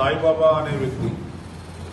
సాయిబాబా అనే వ్యక్తి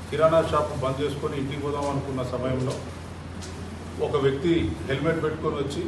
కిరాణా షాప్ బంద్ చేసుకొని ఇంటికి పోదాం అనుకున్న సమయంలో ఒక వ్యక్తి హెల్మెట్ పెట్టుకొని వచ్చి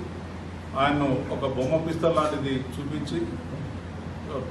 ఆయన్ను ఒక బొమ్మ పిస్తల్ లాంటిది చూపించి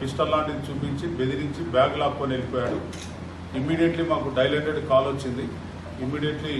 పిస్టల్ లాంటిది చూపించి బెదిరించి బ్యాగ్ లాక్కొని వెళ్ళిపోయాడు. ఇమ్మీడియట్లీ మాకు డైలెంటెడ్ కాల్ వచ్చింది. ఇమ్మీడియట్లీ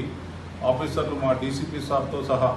ఆఫీసర్లు మా డీసీపీ సార్తో సహా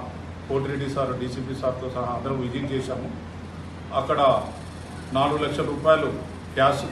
కోటిరెడ్డి సార్ డీసీపీ సార్తో సహా అందరం విజిట్ చేశాము. అక్కడ నాలుగు లక్షల రూపాయలు క్యాష్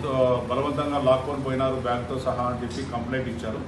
బలవంతంగా లాక్కొని పోయినారు బ్యాంక్తో సహా అని చెప్పి కంప్లైంట్ ఇచ్చారు.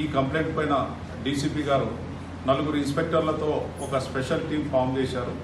ఈ కంప్లైంట్ పైన డీసీపీ గారు నలుగురు ఇన్స్పెక్టర్లతో ఒక స్పెషల్ టీం ఫామ్ చేశారు.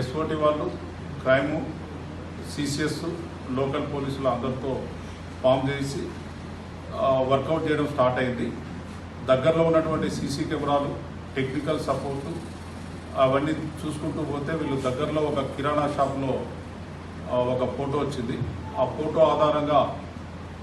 ఎస్ఓటి వాళ్ళు క్రైము సిసిఎస్ లోకల్ పోలీసులు అందరితో ఫామ్ చేసి వర్కౌట్ చేయడం స్టార్ట్ అయింది. దగ్గరలో ఉన్నటువంటి సీసీ కెమెరాలు టెక్నికల్ సపోర్టు అవన్నీ చూసుకుంటూ పోతే వీళ్ళు దగ్గరలో ఒక కిరాణా షాప్లో ఒక ఫోటో వచ్చింది. ఆ ఫోటో ఆధారంగా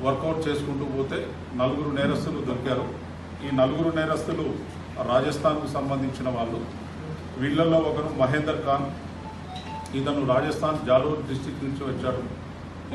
వర్కౌట్ చేసుకుంటూ పోతే నలుగురు నేరస్తులు దొరికారు. ఈ నలుగురు నేరస్తులు రాజస్థాన్కు సంబంధించిన వాళ్ళు. వీళ్ళల్లో ఒకరు మహేందర్ ఖాన్. ఇతను రాజస్థాన్ జాలూర్ డిస్టిక్ నుంచి వచ్చాడు.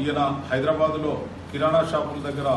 ఈయన హైదరాబాదులో కిరాణా షాపుల దగ్గర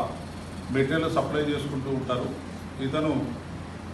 మెటీరియల్ సప్లై చేసుకుంటూ ఉంటారు. ఇతను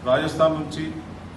రాజస్థాన్ నుంచి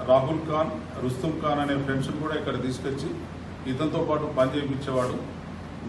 రాహుల్ ఖాన్ రుస్తుమ్ ఖాన్ అనే ఫ్రెండ్స్ని కూడా ఇక్కడ తీసుకొచ్చి ఇతనితో పాటు పని చేయించేవాడు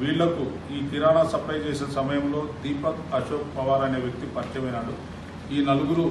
వీళ్ళకు ఈ కిరాణా సప్లై చేసే సమయంలో దీపక్ అశోక్ పవార్ అనే వ్యక్తి పరిచయమైనాడు. ఈ నలుగురు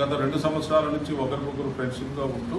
గత రెండు సంవత్సరాల నుంచి ఒకరికొకరు ఫ్రెండ్షిప్గా ఉంటూ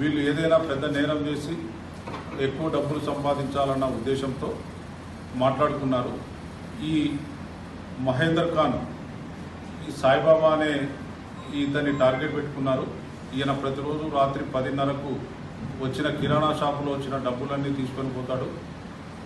వీళ్ళు ఏదైనా పెద్ద నేరం చేసి ఎక్కువ డబ్బులు సంపాదించాలన్న ఉద్దేశంతో మాట్లాడుకున్నారు. ఈ మహేందర్ ఖాన్ ఈ సాయిబాబా అనే ఇతన్ని టార్గెట్ పెట్టుకున్నారు. ఈయన ప్రతిరోజు రాత్రి పదిన్నరకు వచ్చిన కిరాణా షాపులో వచ్చిన డబ్బులన్నీ తీసుకొని పోతాడు.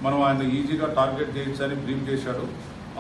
మనం ఆయన ఈజీగా టార్గెట్ చేయొచ్చని బ్రీఫ్ చేశాడు.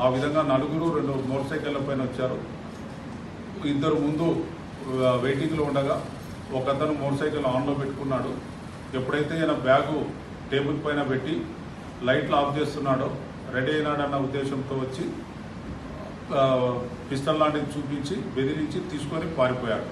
ఆ విధంగా నలుగురు రెండు మోటార్ సైకిళ్ళ పైన వచ్చారు. ఇద్దరు ముందు వెయిటింగ్లో ఉండగా ఒక అతను మోటార్ సైకిల్ ఆన్లో పెట్టుకున్నాడు. ఎప్పుడైతే ఈయన బ్యాగు టేబుల్ పైన పెట్టి లైట్లు ఆఫ్ చేస్తున్నాడో రెడీ అయినాడన్న ఉద్దేశంతో వచ్చి పిస్టల్ లాంటిది చూపించి బెదిరించి తీసుకొని పారిపోయాడు.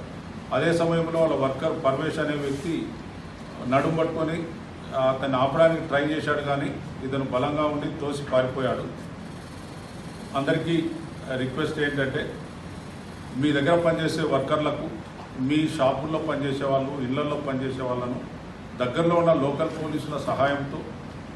అదే సమయంలో వాళ్ళ వర్కర్ పరమేష్ అనే వ్యక్తి నడుం పట్టుకొని అతన్ని ఆపడానికి ట్రై చేశాడు కానీ ఇతను బలంగా ఉండి తోసి పారిపోయాడు. అందరికీ రిక్వెస్ట్ ఏంటంటే మీ దగ్గర పనిచేసే వర్కర్లకు మీ షాపుల్లో పనిచేసే వాళ్ళు ఇళ్ళలో పనిచేసే వాళ్ళను దగ్గరలో ఉన్న లోకల్ పోలీసుల సహాయంతో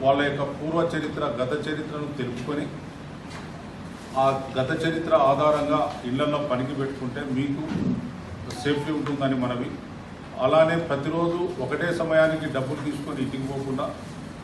వాళ్ళ యొక్క పూర్వ చరిత్ర గత చరిత్రను తెలుపుకొని ఆ గత చరిత్ర ఆధారంగా ఇళ్ళలో పనికి పెట్టుకుంటే మీకు సేఫ్టీ ఉంటుందని మనవి. అలానే ప్రతిరోజు ఒకటే సమయానికి డబ్బులు తీసుకొని ఇంటికి పోకుండా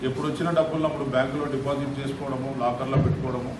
ఎప్పుడు వచ్చిన డబ్బులను అప్పుడు బ్యాంకులో డిపాజిట్ చేసుకోవడము లాకర్లో పెట్టుకోవడము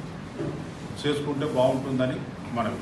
చేసుకుంటే బాగుంటుందని మనవి.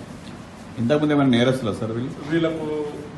ఇంతకుముందు ఏమైనా నేరస్తులా సార్ వీళ్ళు? వీళ్ళకు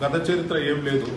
గత చరిత్ర ఏం లేదు.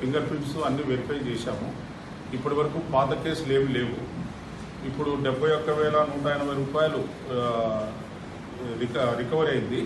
ఫింగర్ ప్రింట్స్ అన్ని వెరిఫై చేశాము. ఇప్పటి వరకు పాత కేసులు ఏమి లేవు. ఇప్పుడు డెబ్బై ఒక్క వేల నూట ఎనభై రూపాయలు రికవరీ అయింది.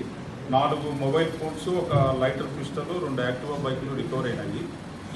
నాలుగు మొబైల్ ఫోన్స్ ఒక లైటర్ పిస్టల్ రెండు యాక్టివా బైకులు రికవరీ అయినాయి.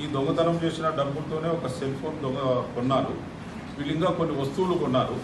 ఈ దొంగతనం చేసిన డబ్బులతోనే ఒక సెల్ ఫోన్ దొంగ కొన్నారు. వీళ్ళు ఇంకా కొన్ని వస్తువులు కొన్నారు.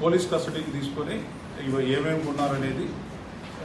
పోలీస్ కస్టడీకి తీసుకొని ఇవి ఏమేమి కొన్నారనేది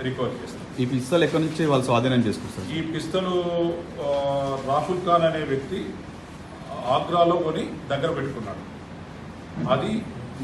రికవర్ చేస్తారు. ఈ పిస్తల్ ఎక్కడి నుంచి వాళ్ళు స్వాధీనం చేసుకుంటారు ఈ పిస్తలు రాహుల్ ఖాన్ అనే వ్యక్తి ఆగ్రాలో కొని దగ్గర పెట్టుకున్నాడు. అది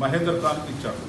మహేందర్ ఖాన్కి ఇచ్చాడు.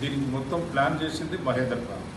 దీనికి మొత్తం ప్లాన్ చేసింది మహేందర్ ఖాన్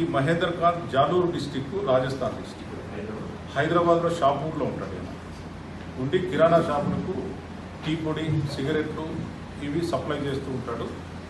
ఈ మహేందర్ ఖాన్ జాలూరు డిస్టిక్ రాజస్థాన్ డిస్టిక్ హైదరాబాద్లో షాపూర్లో ఉంటాడు ఈయన. ఉండి కిరాణా షాపులకు టీ పొడి సిగరెట్లు ఇవి సప్లై చేస్తూ ఉంటాడు.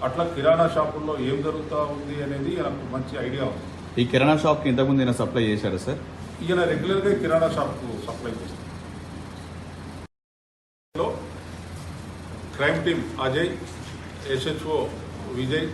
అట్లా కిరాణా షాపుల్లో ఏం జరుగుతూ ఉంది అనేది నాకు మంచి ఐడియా ఉంది. ఈ కిరాణా షాప్కి ఇంతకుముందు ఈయన సప్లై చేశాడు సార్? ఈయన రెగ్యులర్గా కిరాణా షాప్కు సప్లై చేస్తారు లో crime team Ajay SHO Vijay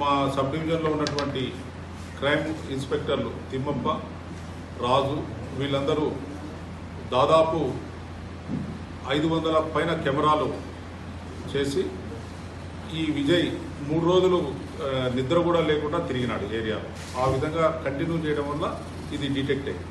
మా సబ్ డివిజన్లో ఉన్నటువంటి క్రైమ్ ఇన్స్పెక్టర్లు తిమ్మప్ప రాజు వీళ్ళందరూ దాదాపు ఐదు వందల పైన కెమెరాలు చేసి ఈ విజయ్ మూడు రోజులు నిద్ర కూడా లేకుండా తిరిగినాడు ఏరియాలో ఆ విధంగా కంటిన్యూ చేయడం వల్ల ఇది డిటెక్ట్ అయింది.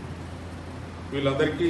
వీళ్ళందరికీ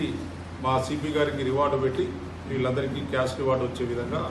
మా సిపి గారికి రివార్డు పెట్టి వీళ్ళందరికీ క్యాష్ రివార్డు వచ్చే విధంగా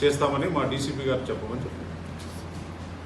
చేస్తామని మా డీసీపీ గారు చెప్పమని చెప్పారు.